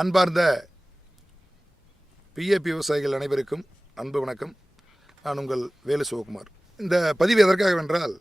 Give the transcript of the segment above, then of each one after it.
அன்பார்ந்த பிஏபி விவசாயிகள் அனைவருக்கும் அன்பு வணக்கம். நான் உங்கள் வேலு சிவகுமார். இந்த பதிவு எதற்காக வென்றால்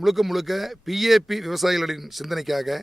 முழுக்க முழுக்க பிஏபி விவசாயிகளின் சிந்தனைக்காக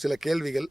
சில கேள்விகள்.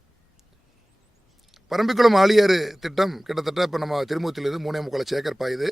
பரம்பிக்குளம் ஆழியாறு திட்டம் கிட்டத்தட்ட இப்போ நம்ம திருமூர்த்தியிலேருந்து மூணே முக்கால் ஏக்கர் பாயுது.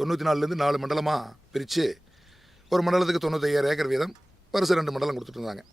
தொண்ணூற்றி நாலுலேருந்து நாலு மண்டலமாக பிரித்து ஒரு மண்டலத்துக்கு தொண்ணூத்தையாயிரம் ஏக்கர் வீதம். வருஷம் ரெண்டு மண்டலம் கொடுத்துட்டு இருந்தாங்க.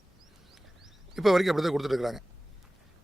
இப்போ வரைக்கும் அப்படி தான் கொடுத்துட்ருக்குறாங்க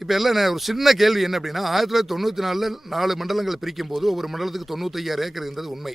இப்போ எல்லாம் ஒரு சின்ன கேள்வி என்ன அப்படின்னா ஆயிரத்தி தொள்ளாயிரத்தி தொண்ணூற்றி நாலில் நாலு மண்டலங்கள் பிரிக்கும் போது ஒவ்வொரு மண்டலத்துக்கு தொண்ணூத்தையாயிரம் ஏக்கர் இருந்தது உண்மை.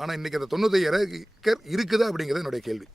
ஆனால் இன்றைக்கி அந்த தொண்ணூத்தையாயிரம் ஏக்கர் இருக்குதா அப்படிங்கிறது என்னுடைய கேள்வி.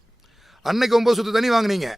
அன்னைக்கு ஒம்பது சுத்து தண்ணி வாங்குனீங்க.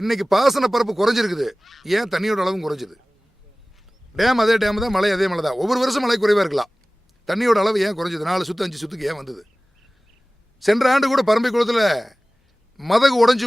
இன்றைக்கி பாசன பரப்பு குறைஞ்சிருக்குது. ஏன் தண்ணியோட அளவும் குறைஞ்சிது? டேம் அதே டேம் தான் மழை அதே மழை தான். ஒவ்வொரு வருஷம் மழை குறைவாக இருக்கலாம். தண்ணியோட அளவு ஏன் குறைஞ்சது? நாலு சுத்து அஞ்சு சுற்றுக்கு ஏன் வந்தது? சென்ற ஆண்டு கூட பரம்பை குளத்தில் மதகு உடஞ்சி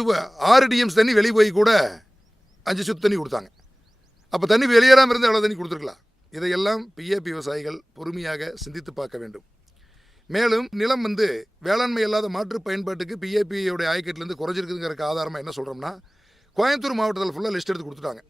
ஆறு டிஎம்ஸ் தண்ணி வெளியே போய் கூட அஞ்சு சுத்து தண்ணி கொடுத்தாங்க. அப்போ தண்ணி வெளியேறாமல் இருந்து எவ்வளோ தண்ணி கொடுத்துருக்கலாம்? இதையெல்லாம் பிஏபி விவசாயிகள் பொறுமையாக சிந்தித்து பார்க்க வேண்டும். மேலும் நிலம் வந்து வேளாண்மை இல்லாத மாற்று பயன்பாட்டுக்கு பிஏபியோடைய ஆயக்கட்டிலேருந்து குறைஞ்சிருக்குதுங்கிறக்கு ஆதாரமாக என்ன சொல்கிறோம்னா கோயம்புத்தூர் மாவட்டத்தில் ஃபுல்லாக லிஸ்ட் எடுத்து கொடுத்துட்டாங்க.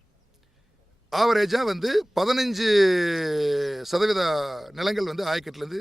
ஆவரேஜாக வந்து பதினஞ்சு சதவீத நிலங்கள் வந்து ஆயக்கட்டிலேருந்து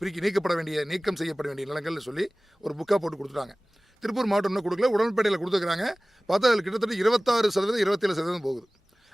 பிரிக்கி நீக்கப்பட வேண்டிய நீக்கம் செய்யப்பட வேண்டிய நிலங்கள்னு சொல்லி ஒரு புக்காக போட்டு கொடுத்துட்டாங்க. திருப்பூர் மாவட்டம் இன்னும் கொடுக்கல உடன்பேட்டையில் கொடுத்துருக்குறாங்க. பார்த்தா அதில் கிட்டத்தட்ட இருபத்தாறு சதவீதம் இருபத்தேழு சதவீதம் போகுது.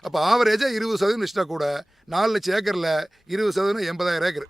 அப்போ ஆவரேஜாக இருபது சதவீதம் வச்சுட்டா கூட நாலு லட்சம் ஏக்கரில் இருபது சதவீதம் எண்பதாயிரம் ஏக்கர்.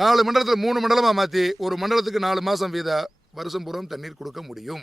நாலு மண்டலத்தில் மூணு மண்டலமாக மாற்றி ஒரு மண்டலத்துக்கு நாலு மாதம் வீத வருஷம் பூரம் தண்ணீர் கொடுக்க முடியும்.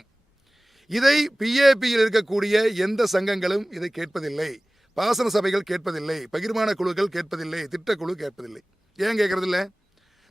இதை பிஏபியில் இருக்கக்கூடிய எந்த சங்கங்களும் இதை கேட்பதில்லை. பாசன சபைகள் கேட்பதில்லை. பகிர்மான குழுக்கள் கேட்பதில்லை. திட்டக்குழு கேட்பதில்லை. ஏன் கேட்குறதில்ல?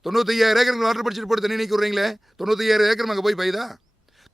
தொண்ணூத்தையாயிரம் ஏக்கருக்கு வாட்டர் படிச்சுட்டு போட்டு தண்ணி நீக்கி விட்றீங்களே? தொண்ணூத்தையாயிரம் ஏக்கர் அங்கே போய் பைதா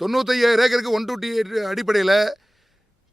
தொண்ணூத்தையாயிரம் ஏக்கருக்கு ஒன் டூ டி அடிப்படையில்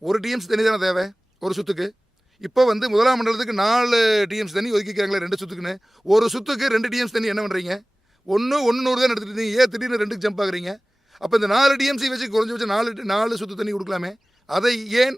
ஒரு டிஎம்ஸ் தண்ணி தானே தேவை? ஒரு சுத்துக்கு? இப்போ வந்து முதலாம் மண்டலத்துக்கு நாலு டிஎம்ஸ் தண்ணி ஒதுக்கிக்கிறாங்களே ரெண்டு சுத்துக்குன்னு. ஒரு சுத்துக்கு ரெண்டு டிஎம்ஸ் தண்ணி என்ன பண்ணுறீங்க ஒன்று ஒன்று நூறு தான் எடுத்துட்டு இருந்தீங்க. ஏன் திடீர்னு ரெண்டுக்கு ஜம்ப் ஆகுறீங்க? அப்போ இந்த நாலு டிஎம்சி வச்சு குறைஞ்சி வச்சு நாலு நாலு சுத்து தண்ணி கொடுக்கலாமே. அதை ஏன்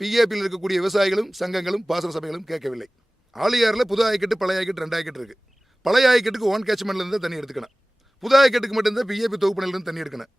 பிஏபியில் இருக்கக்கூடிய விவசாயிகளும் சங்கங்களும் பாசன சபைகளும் கேட்கவில்லை? ஆழியாறில் புது ஆய்க்கெட்டு பழைய ஆய்க்கெட்டு ரெண்டு ஆய்க்கெட்டு இருக்குது பழைய ஆய்க்கெட்டுக்கு ஓன் கேட்ச்மெண்ட்லேருந்து தண்ணி எடுத்துக்கணும். புது ஆய்க்கெட்டுக்கு மட்டும்தான் பிஏபி தொகுப்பினிலிருந்து தண்ணி எடுக்கணும்.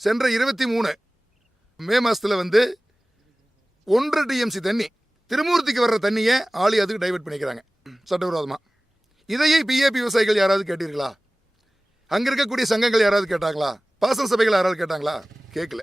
சென்ற இருபத்தி மூணு மே மாதத்தில் வந்து ஒன்றரை டிஎம்சி தண்ணி திருமூர்த்திக்கு வர்ற தண்ணியை ஆளி அதுக்கு டைவெர்ட் பண்ணிக்கிறாங்க. சட்டவிரோதமாக இதையே பிஏபி விவசாயிகள் யாராவது கேட்டீர்களா? அங்கே இருக்கக்கூடிய சங்கங்கள் யாராவது கேட்டாங்களா? பாசன சபைகள் யாராவது கேட்டாங்களா? கேட்கல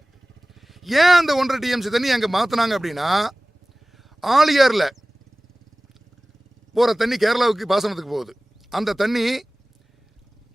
ஏன் அந்த ஒன்றரை டிஎம்சி தண்ணி அங்கே மாற்றினாங்க அப்படின்னா ஆலியாரில் போகிற தண்ணி கேரளாவுக்கு பாசனத்துக்கு போகுது. அந்த தண்ணி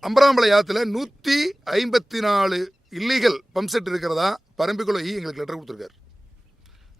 அம்பராம்பளை ஆற்றுல நூற்றி ஐம்பத்தி நாலு இல்லீகல் பம்ப் செட் இருக்கிறதா பரம்பிக்குள்ள ஈ எங்களுக்கு லெட்டர் கொடுத்துருக்காரு.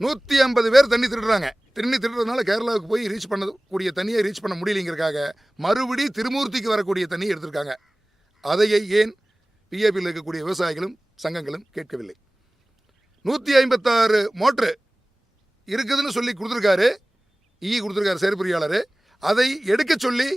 நூற்றி ஐம்பது பேர் தண்ணி திருடுறாங்க. தண்ணி திருடுறதுனால கேரளாவுக்கு போய் ரீச் பண்ணக்கூடிய தண்ணியை ரீச் பண்ண முடியலைங்கிறக்காக மறுபடி திருமூர்த்திக்கு வரக்கூடிய தண்ணியை எடுத்திருக்காங்க. அதையே ஏன் பிஏபியில் இருக்கக்கூடிய விவசாயிகளும் சங்கங்களும் கேட்கவில்லை. நூற்றி ஐம்பத்தாறு மோட்ரு இருக்குதுன்னு சொல்லி கொடுத்துருக்காரு. ஈ e கொடுத்துருக்காரு செயற்பொறியாளர் அதை எடுக்க சொல்லி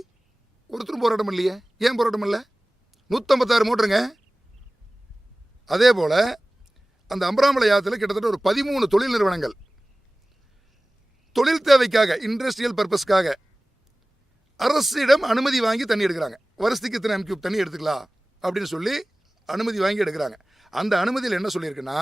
ஒருத்தரும் போராட்டம் இல்லையே ஏன் போராட்டம் இல்லை நூற்றம்பத்தாறு மோட்டருங்க அதே போல் அந்த அம்பராமலை ஆற்றுல கிட்டத்தட்ட ஒரு பதிமூணு தொழில் நிறுவனங்கள். தொழில் தேவைக்காக இண்டஸ்ட்ரியல் பர்பஸ்க்காக அரசிடம் அனுமதி வாங்கி தண்ணி எடுக்கிறாங்க. வருஷத்துக்கு இத்தனை எம்கியூப் தண்ணி எடுத்துக்கலாம் அப்படின்னு சொல்லி அனுமதி வாங்கி எடுக்கிறாங்க. அந்த அனுமதியில் என்ன சொல்லியிருக்குன்னா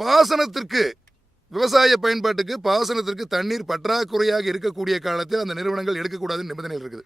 பாசனத்திற்கு விவசாய பயன்பாட்டுக்கு பாசனத்திற்கு தண்ணீர் பற்றாக்குறையாக இருக்கக்கூடிய காலத்தில் அந்த நிறுவனங்கள் எடுக்கக்கூடாதுன்னு நிபந்தனைகள் இருக்குது.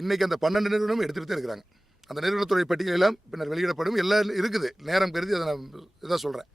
இன்றைக்கி அந்த பன்னெண்டு நிறுவனம் எடுத்துகிட்டு தான் இருக்கிறாங்க. அந்த நிறுவனத்துறை பட்டியல் எல்லாம் பின்னர் வெளியிடப்படும். எல்லாம் இருக்குது. நேரம் கருதி அதை நான் இதாக சொல்கிறேன்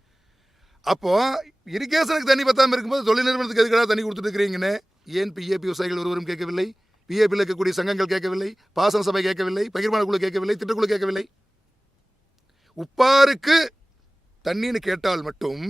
அப்போது இரிகேஷனுக்கு தண்ணி பத்தாமல் இருக்கும்போது தொழில் நிறுவனத்துக்கு எதுக்கடா தண்ணி கொடுத்துட்டுருக்கிறீங்கன்னு ஏன் பிஏபி விவசாயிகள் ஒருவரும் கேட்கவில்லை? பிஏபியில் இருக்கக்கூடிய சங்கங்கள் கேட்கவில்லை? பாசன சபை கேட்கவில்லை? பகிர்மான குழு கேட்கவில்லை? திட்டக்குழு கேட்கவில்லை? உப்பாருக்கு தண்ணின்னு கேட்டால் மட்டும்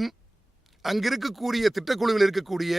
அங்கே இருக்கக்கூடிய திட்டக்குழுவில் இருக்கக்கூடிய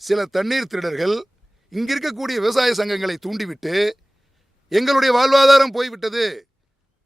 சில தண்ணீர் திருடர்கள் இங்கே இருக்கக்கூடிய விவசாய சங்கங்களை தூண்டிவிட்டு எங்களுடைய வாழ்வாதாரம் போய்விட்டது.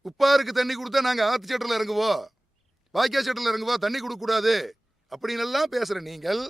உப்பாருக்கு தண்ணி கொடுத்தா நாங்கள் ஆற்று சட்டில் இறங்குவோம். வாய்க்கா சட்டில் இறங்குவோம். தண்ணி கொடுக்கக்கூடாது அப்படின்னு எல்லாம் பேசுகிற நீங்கள்.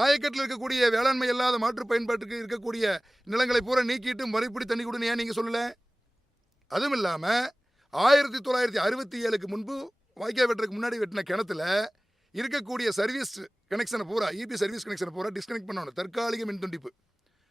ஆயக்கட்டில் இருக்கக்கூடிய வேளாண்மை இல்லாத மாற்று பயன்பாட்டுக்கு இருக்கக்கூடிய நிலங்களை பூரா நீக்கிட்டு மறுபடி தண்ணி கொடுன்னு ஏன் நீங்கள் சொல்லலை? அதுவும் இல்லாமல் ஆயிரத்தி தொள்ளாயிரத்தி அறுபத்தி ஏழுக்கு முன்பு வாய்க்கா வெட்டுறதுக்கு முன்னாடி வெட்டின கிணத்துல இருக்கக்கூடிய சர்வீஸ் கனெக்ஷனை பூரா இபி சர்வீஸ் கனெக்ஷனை பூரா டிஸ்கனெக்ட் பண்ணணும். தற்காலிக மின் துண்டிப்பு.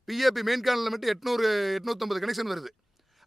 பிஏபி மெயின் காலில் மட்டும் எட்நூறு எட்நூற்றம்பது கனெக்ஷன் வருது.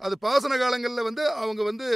அது பாசன காலங்களில் வந்து அவங்க வந்து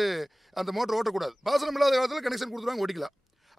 அந்த மோட்டர் ஓட்டக்கூடாது. பாசனம் இல்லாத காலத்தில் கனெக்ஷன் கொடுத்துருவாங்க ஓட்டிக்கலாம்.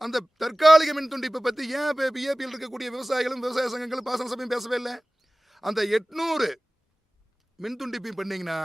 அந்த தற்காலிக மின் துண்டிப்பை பற்றி ஏன் இப்போ பிஏபியில் இருக்கக்கூடிய விவசாயிகளும் விவசாய சங்கங்களும் பாசன சபையும் பேசவே இல்லை? அந்த எட்நூறு மின் துண்டிப்பையும் பண்ணிங்கன்னா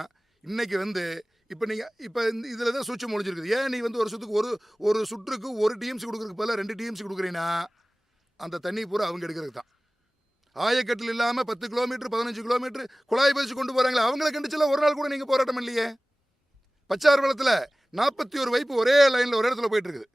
இன்றைக்கி வந்து இப்போ நீங்கள் இப்போ இந்த இதில் தான் சுவிட்ச் முடிஞ்சிருக்குது ஏன் நீ வந்து ஒரு சுற்றுக்கு ஒரு ஒரு சுற்றுக்கு ஒரு டிஎம்சி கொடுக்குறதுக்கு பதிலாக ரெண்டு டிஎம்சி கொடுக்குறீங்கன்னா அந்த தண்ணி பூரா அவங்க எடுக்கிறதுக்கு தான். ஆயக்கட்டில் இல்லாமல் பத்து கிலோமீட்டர் பதினஞ்சு கிலோமீட்டர் குழாய் பதிச்சு கொண்டு போகிறாங்களே அவங்கள கண்டிச்செல்லாம் ஒரு நாள் கூட நீங்கள் போராட்டம் இல்லையே? பச்சார்வளத்தில் நாற்பத்தி ஒரு வைப்பு ஒரே லைனில் ஒரே இடத்துல போயிட்டு இருக்குது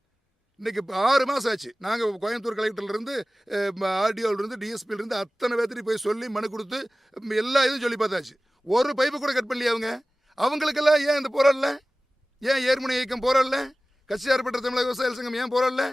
இன்றைக்கி ஆறு மாதம் ஆச்சு. நாங்கள் கோயம்புத்தூர் கலெக்டர்லேருந்து ஆர்டிஓலேருந்து டிஎஸ்பியிலேருந்து அத்தனை பேர்த்துட்டு போய் சொல்லி மனு கொடுத்து எல்லா இதுவும் சொல்லி பார்த்தாச்சு. ஒரு பைப்பு கூட கட் பண்ணலையே அவங்க? அவங்களுக்கெல்லாம் ஏன் இந்த போராடல? ஏன் ஏர்முனை இயக்கம் போராடல? கட்சியார்பட்ட தமிழக விவசாய சங்கம் ஏன் போராடல?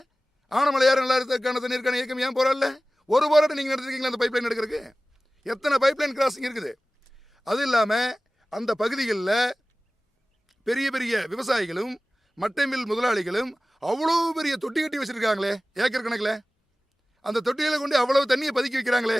ஆனமலையார் நல்லாயிருக்கான தண்ணீருக்கான இயக்கம் ஏன் போராடல? ஒரு போராட்டம் நீங்கள் நடத்திருக்கீங்களா அந்த பைப்லைன் எடுக்கிறதுக்கு? எத்தனை பைப்லைன் கிராசிங் இருக்குது? அது இல்லாமல் அந்த பகுதிகளில் பெரிய பெரிய விவசாயிகளும் மட்டை மில் முதலாளிகளும் அவ்வளோ பெரிய தொட்டி கட்டி வச்சுருக்காங்களே ஏக்கர் கணக்கில். அந்த தொட்டியில் கொண்டு அவ்வளவு தண்ணியை பதுக்கி வைக்கிறாங்களே.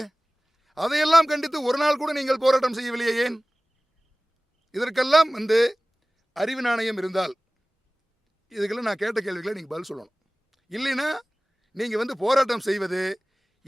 அதையெல்லாம் கண்டித்து ஒரு நாள் கூட நீங்கள் போராட்டம் செய்யவில்லையே ஏன்? இதற்கெல்லாம் வந்து அறிவு நாணயம் இருந்தால் இதுக்கெல்லாம் நான் கேட்ட கேள்விகளை நீங்கள் பதில் சொல்லணும். இல்லைன்னா நீங்கள் வந்து போராட்டம் செய்வது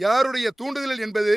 யாருடைய தூண்டுதல் என்பது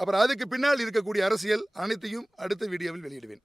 அப்புறம் அதுக்கு பின்னால் இருக்கக்கூடிய அரசியல் அனைத்தையும் அடுத்த வீடியோவில் வெளியிடுவேன்.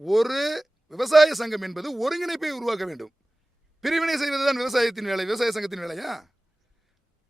ஒரு விவசாய சங்கம் என்பது ஒருங்கிணைப்பை உருவாக்க வேண்டும். பிரிவினை செய்வதுதான் விவசாயத்தின் வேலை விவசாய சங்கத்தின் வேலையா?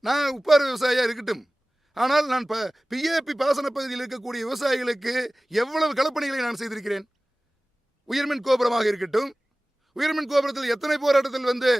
நான் உப்பாறு விவசாயியாக இருக்கட்டும். ஆனால் நான் ப பிஏபி பாசன பகுதியில் இருக்கக்கூடிய விவசாயிகளுக்கு எவ்வளவு களப்பணிகளை நான் செய்திருக்கிறேன்? உயர்மின் கோபுரமாக இருக்கட்டும். உயர்மின் கோபுரத்தில் எத்தனை போராட்டத்தில் வந்து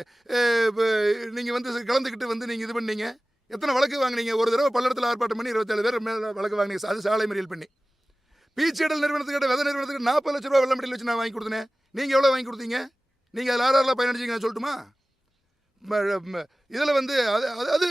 நீங்கள் வந்து கலந்துக்கிட்டு வந்து நீங்கள் இது பண்ணீங்க? எத்தனை வழக்கு வாங்குனீங்க? ஒரு தடவை பல்லடத்தில் ஆர்ப்பாட்டம் பண்ணி இருபத்தேழு பேர் மேலே வழக்கு வாங்கினீங்க. அது சாலை மறியல் பண்ணி. பீச்சேடல் நிறுவனத்துக்கிட்ட விதை நிறுவனத்துக்கு நாற்பது லட்ச ரூபா வெள்ளம் வச்சு நான் வாங்கி கொடுத்தேன். நீங்கள் எவ்வளோ வாங்கி கொடுத்தீங்க? நீங்கள் அதில் ஆறு ஆறில் பயனடிச்சிங்கன்னு சொல்லட்டுமா? இதில் வந்து அது அது அது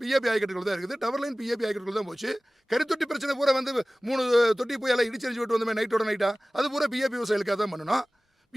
பிஏபி ஆய்க்கட்டுகள் தான் இருக்குது. டவர் லைன் பிஏபி ஆய்க்கட்டுகள் தான் போச்சு. கருத்தொட்டி பிரச்சனை பூரா வந்து மூணு தொட்டி போய் எல்லாம் இடிச்சரிச்சு விட்டு வந்தோமே நைட்டோட நைட்டாக அது பூரா பிஏபி விவசாயிகளுக்காக தான் பண்ணணும்.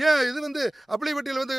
ஏன் இது வந்து அப்ளிவட்டியில் வந்து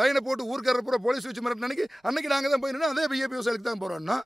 லைனை போட்டு ஊர்க்காரர் பூரா போலீஸ் வச்சு மிரட்டின அன்னைக்கு அன்னைக்கு நாங்கள் தான் போயிருந்தோம் அதே பிஏபி விவசாயிகளுக்கு தான் போகிறோம்னா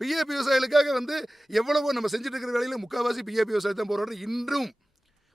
பிஏபி விவசாயிகளுக்காக வந்து எவ்வளவோ நம்ம செஞ்சுட்டு இருக்கிற வேலையில் முக்கால்வாசி பிஏபி விவசாயி தான் போகிறோம் இன்றும்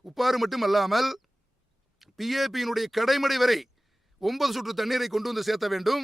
உப்பாறு மட்டும் அல்லாமல் பிஏபியினுடைய கடைமடை வரை ஒன்பது சுற்று தண்ணீரை கொண்டு வந்து சேர்த்த வேண்டும்.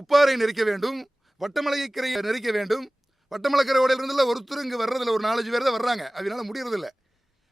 உப்பாறை நெரிக்க வேண்டும். வட்டமலைக்கரையை நெரிக்க வேண்டும். வட்டமலைக்கரை ஓடையிலிருந்துல ஒருத்தர் இங்கே வர்றதில்ல. ஒரு நாலஞ்சு பேர் தான் வர்றாங்க. அதனால முடியறதில்ல.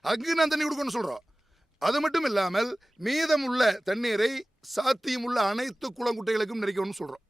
அங்கே நான் தண்ணி கொடுக்கணும்னு சொல்கிறோம் அது மட்டும் இல்லாமல் மீதமுள்ள தண்ணீரை சாத்தியமுள்ள அனைத்து குளங்குட்டைகளுக்கும் நெரிக்கணும்னு சொல்கிறோம்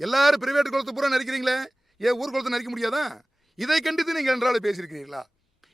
எல்லாரும் பிரைவேட் குளத்தை பூரா நெரிக்கிறீங்களே? ஏன் ஊர் குளத்தை நெரிக்க முடியாதா? இதை கண்டித்து நீங்கள் என்றாலும் பேசியிருக்கிறீர்களா?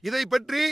இதை பற்றி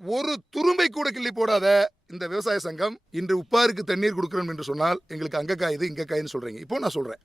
ஒரு துரும்பை கூட கிள்ளி போடாத இந்த விவசாய சங்கம் இன்று உப்பாருக்கு தண்ணீர் கொடுக்குறோம் என்று சொன்னால் எங்களுக்கு அங்கே காயுது இங்கே காயுன்னு சொல்கிறீங்க இப்போ நான் சொல்கிறேன்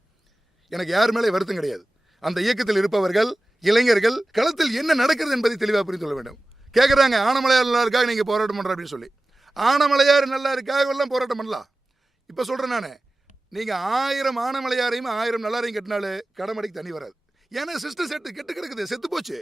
எனக்கு யார் மேலே வருத்தம் கிடையாது. அந்த இயக்கத்தில் இருப்பவர்கள் இளைஞர்கள் களத்தில் என்ன நடக்கிறது என்பதை தெளிவாக புரிந்து கொள்ள வேண்டும். கேட்குறாங்க ஆனமலையார் நல்லா இருக்காக நீங்கள் போராட்டம் பண்ணுற அப்படின்னு சொல்லி. ஆனமலையார் நல்லா இருக்காக எல்லாம் போராட்டம் பண்ணலாம் இப்போ சொல்கிறேன் நான். நீங்கள் ஆயிரம் ஆனமலையாரையும் ஆயிரம் நல்லாரையும் கட்டினாலே கடமடைக்கு தண்ணி வராது. ஏன்னா சிஸ்டம் செட்டு கெட்டு கிடக்குது செத்து போச்சு.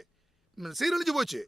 சீரழிஞ்சு போச்சு.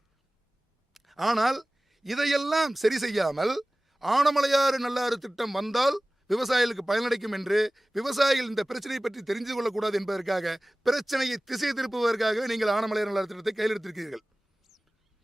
ஆனால் இதையெல்லாம் சரி செய்யாமல் ஆனமலையாறு நல்லாறு திட்டம் வந்தால் விவசாயிகளுக்கு பயனடைக்கும் என்று விவசாயிகள் இந்த பிரச்சனையை பற்றி தெரிந்து கொள்ளக்கூடாது என்பதற்காக பிரச்சனையை திசை திருப்புவதற்காக நீங்கள் ஆனமலையார் நல்லாறு திட்டத்தை கையில் எடுத்திருக்கிறீர்கள்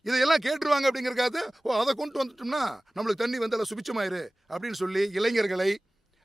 இதையெல்லாம் கேட்டுருவாங்க அப்படிங்கிறக்காது ஓ அதை கொண்டு வந்துட்டோம்னா நம்மளுக்கு தண்ணி வந்து அதில் சுபிச்சமாயிரு அப்படின்னு சொல்லி இளைஞர்களை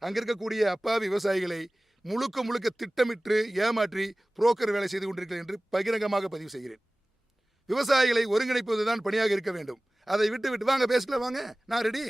அங்கே இருக்கக்கூடிய அப்பாவி விவசாயிகளை முழுக்க முழுக்க திட்டமிட்டு ஏமாற்றி புரோக்கர் வேலை செய்து கொண்டிருக்கிறேன் என்று பகிரங்கமாக பதிவு செய்கிறேன். விவசாயிகளை ஒருங்கிணைப்பது தான் பணியாக இருக்க வேண்டும். அதை விட்டு விட்டு வாங்க பேசலாம் வாங்க நான் ரெடி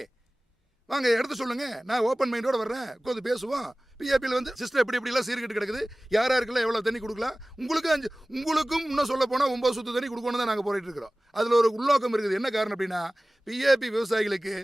வாங்க எடுத்து சொல்லுங்க. நான் ஓப்பன் மைண்டோட வர்றேன். உட்காந்து பேசுவோம். பிஏபியில் வந்து சிஸ்டம் எப்படி எப்படிலாம் சீர்கிட்டு கிடக்குது? யார் யாருக்கெல்லாம் எவ்வளோ தண்ணி கொடுக்கலாம்? உங்களுக்கு அஞ்சு உங்களுக்கும் இன்னும் சொல்ல போனால் ஒம்பது சுத்து தண்ணி கொடுக்கணும் தான் நாங்கள் போராடிட்டு இருக்கிறோம். அதில் ஒரு உள்நோக்கம் இருக்குது. என்ன காரணம் அப்படின்னா பிஏபி விவசாயிகளுக்கு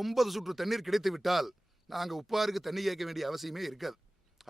ஒன்பது சுற்று தண்ணீர் கிடைத்து விட்டால் நாங்கள் உப்பாருக்கு தண்ணி கேட்க வேண்டிய அவசியமே இருக்காது.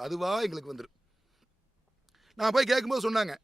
அதுவாக எங்களுக்கு வந்துடும் நான் போய் கேட்கும்போது சொன்னாங்க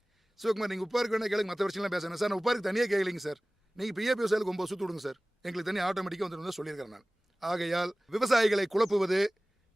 சிவகுமார் நீங்கள் உப்பாருக்கு வேணா கேளுங்க. மற்ற விஷயம்லாம் பேசுகிறேன் சார் நான் உப்பாருக்கு தனியாக கேட்கலைங்க சார். நீங்கள் பிஏபி விவசாயிகளுக்கு ஒம்பது சுற்று விடுங்க சார். எங்களுக்கு தண்ணி ஆட்டோமேட்டிக்காக வந்துடும் சொல்லியிருக்கிறேன் நான். ஆகையால் விவசாயிகளை குழப்புவது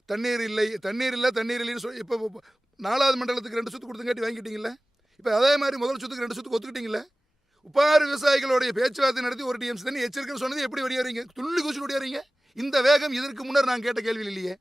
தண்ணீர் இல்லை தண்ணீர் இல்லை தண்ணீர் இல்லைன்னு சொல்லி இப்போ நாலாவது மண்டலத்துக்கு ரெண்டு சுற்று கொடுத்துங்காட்டி வாங்கிட்டீங்களே இப்போ அதே மாதிரி முதல் சுற்றுக்கு ரெண்டு சுற்றுக்கு ஒத்துக்கிட்டீங்களே உப்பாறு விவசாயிகளுடைய பேச்சுவார்த்தை நடத்தி ஒரு டிஎம்சி தண்ணி எச்சரிக்கைன்னு சொன்னது எப்படி ஒடியாறீங்க துள்ளி குச்சி ஒடியாறீங்க இந்த வேகம் இதற்கு முன்னர் நான் கேட்ட கேள்வி இல்லையே.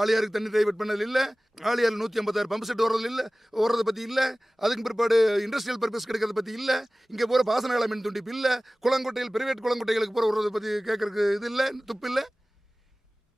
ஆளியாருக்கு தண்ணி டைவர்ட் பண்ணது இல்லை. ஆளியார் நூற்றி ஐம்பத்தாறு பம்ப் செட் வர்றது இல்லை. ஓடுறதை பற்றி இல்லை. அதுக்கு பிற்பாடு இண்டஸ்ட்ரியல் பர்பஸ் கிடைக்கிறத பற்றி இல்லை. இங்கே போகிற பாசனகால மின் துண்டிப்பு இல்லை. குளங்கொட்டையில் பிரைவேட் குளங்கொட்டைகளுக்கு போகிற விடுறதை பற்றி கேட்கறதுக்கு இது இல்லை. துப்பு இல்லை.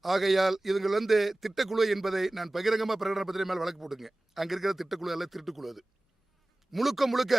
ஆகையால் இதுங்கள் வந்து திட்டக்குழு என்பதை நான் பகிரங்கமாக பிரகடன பத்திரிகை மேலே வழக்கு போட்டுங்க அங்கே இருக்கிற திட்டக்குழு அல்ல திருட்டுக்குழு அது. முழுக்க முழுக்க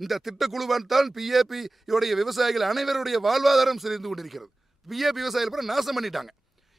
இந்த திட்டக்குழுவான் தான் பிஏபி உடைய விவசாயிகள் அனைவருடைய வாழ்வாதாரம் சிதைந்து கொண்டிருக்கிறது. பிஏபி விவசாயிகள் பூரா நாசம் பண்ணிட்டாங்க.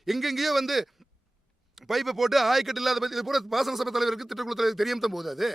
எங்கெங்கேயோ வந்து பைப்பை போட்டு ஆய்க்கட்டு இல்லாத பற்றி இது பூரா பாசன சபை தலைவருக்கு திட்டக்குழு தலைவர் தெரியும் தான் போகுது அது.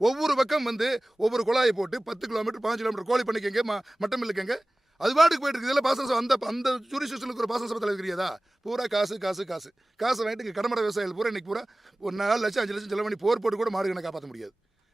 ஒவ்வொரு பக்கம் வந்து ஒவ்வொரு குழாயை போட்டு பத்து கிலோமீட்டர் பாஞ்சு கிலோமீட்டர் கோழி பண்ணிக்கங்க ம மட்டம் இல்லைக்கங்க அது பாட்டுக்கு போயிட்டு இருக்குது. இதில் பாசன சபை அந்த அந்த ஜூரிஸ்டிஷனுக்கு ஒரு பாசன சபை தலைவர் தெரியாதா பூரா காசு காசு காசு. காசை வாங்கிட்டு இங்கே கடமடை விவசாயிகள் பூரா இன்னைக்கு பூரா ஒரு நாலு லட்சம் அஞ்சு லட்சம் செலவு பண்ணி போர் போட்டு கூட மாடுகளை காப்பாற்ற முடியாது.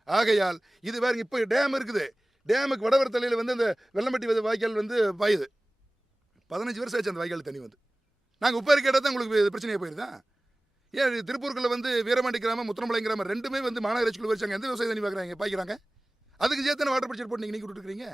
ஆகையால் இது வேறு இப்போ டேம் இருக்குது. டேமுக்கு வடவர் தலையில் வந்து அந்த வெள்ளம்பட்டி வந்து வாய்க்கால் வந்து பாயுது. பதினஞ்சு வருஷம் ஆச்சு அந்த வாய்க்கால் தண்ணி வந்து. நாங்கள் உப்பேரி கேட்டால் தான் உங்களுக்கு பிரச்சனையாக போயிருந்தேன் ஏன் திருப்பூருக்குள்ள வந்து வீரமாண்டி கிராமம் முத்தனமலை கிராமம் ரெண்டுமே வந்து மாநகராட்சிக்குள்ள வச்சாங்க. எந்த விவசாய தண்ணி பார்க்குறாங்க பாய்க்கிறாங்க? அதுக்கு சேர்த்து வாட்டர் பட்ஜெட் போட்டு நீங்கள் கொடுத்துருக்கீங்க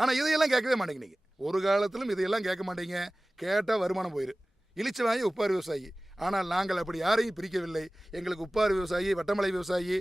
ஆனால் இதையெல்லாம் கேட்கவே மாட்டேங்க நீங்கள் ஒரு காலத்திலும் இதையெல்லாம் கேட்க மாட்டீங்க. கேட்டால் வருமானம் போயிடும் இழிச்சு வாங்கி உப்பாறு விவசாயி. ஆனால் நாங்கள் அப்படி யாரையும் பிரிக்கவில்லை. எங்களுக்கு உப்பாறு விவசாயி வட்டமலை விவசாயி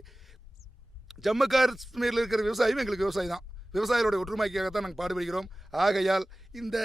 ஜம்மு காஷ்மீரில் இருக்கிற விவசாயியும் எங்களுக்கு விவசாயி தான். விவசாயிகளோட ஒற்றுமைக்காகத்தான் நாங்கள் பாடுபடுகிறோம். ஆகையால் இந்த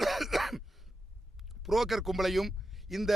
புரோக்கர் கும்பலையும் இந்த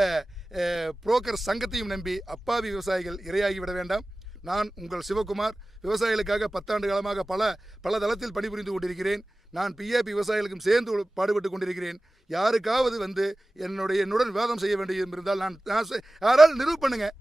புரோக்கர் சங்கத்தையும் நம்பி அப்பாவி விவசாயிகள் இரையாகி விட வேண்டாம். நான் உங்கள் சிவகுமார். விவசாயிகளுக்காக பத்தாண்டு காலமாக பல பல தளத்தில் பணிபுரிந்து கொண்டிருக்கிறேன். நான் பிஏபி விவசாயிகளுக்கும் சேர்ந்து பாடுபட்டு கொண்டிருக்கிறேன். யாருக்காவது வந்து என்னுடைய என்னுடன் விவாதம் செய்ய வேண்டியது இருந்தால் நான் நான் யாரால் யாராவது நிரூப் பண்ணுங்க.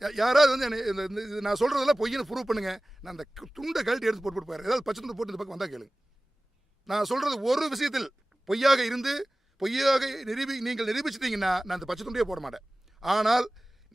யா- யாராவது வந்து என்னை இந்த- இது நான் சொல்கிறதெல்லாம் பொய்ன்னு ப்ரூவ் பண்ணுங்க. நான் அந்த துண்டை கழட்டி எடுத்து போட்டு போட்டு போயிடுறேன் ஏதாவது பச்சை துண்டு போட்டு இந்த பக்கம் வந்தால் கேளுங்க நான் சொல்கிறது ஒரு விஷயத்தில் பொய்யாக இருந்து பொய்யாக நிரூபி நீங்கள் நிரூபிச்சிட்டீங்கன்னா நான் அந்த பச்சை துண்டையே போட மாட்டேன். ஆனால்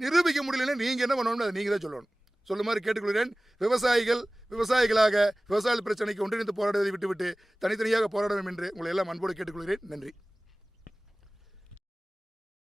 நிரூபிக்க முடியலன்னா நீங்கள் என்ன பண்ணணும்னு அதை நீங்கள் தான் சொல்லணும் சொல்லுமாறு கேட்டுக்கொள்கிறேன். விவசாயிகள் விவசாயிகளாக விவசாய பிரச்சனைக்கு ஒன்றிணைந்து போராடுவதை விட்டுவிட்டு தனித்தனியாக போராட வேண்டும் என்று உங்களை எல்லாம் அன்போடு கேட்டுக்கொள்கிறேன். நன்றி.